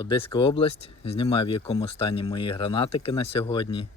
Одеська область. Знімаю в якому стані мої гранатики на сьогодні.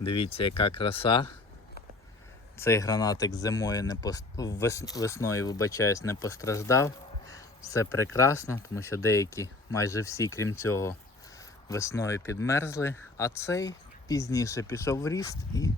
Дивіться, яка краса. Цей гранатик зимою не пост... вес... весною, вибачаюсь, не постраждав. Все прекрасно, тому що деякі, майже всі, крім цього, весною підмерзли, а цей пізніше пішов в ріст і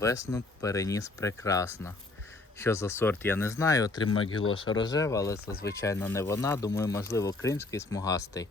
весну переніс прекрасно. Що за сорт, я не знаю. Отримав гілоша рожева, але це, звичайно, не вона. Думаю, можливо, кримський смугастий.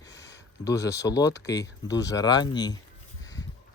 Дуже солодкий, дуже ранній,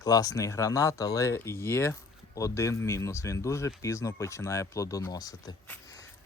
класний гранат, але є один мінус. Він дуже пізно починає плодоносити.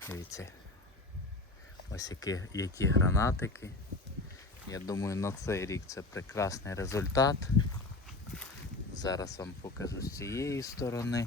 Дивіться. Ось які, які гранатики. Я думаю, на цей рік це прекрасний результат. Зараз вам покажу з цієї сторони.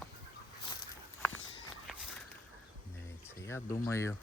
Дивіться, я думаю,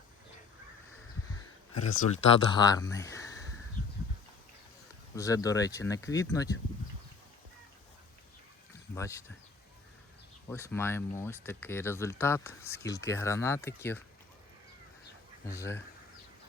результат гарний. Вже, до речі, не квітнуть. Бачите? Ось маємо ось такий результат, скільки гранатиків. Вже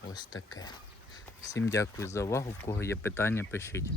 ось таке. Всім дякую за увагу. В кого є питання, пишіть.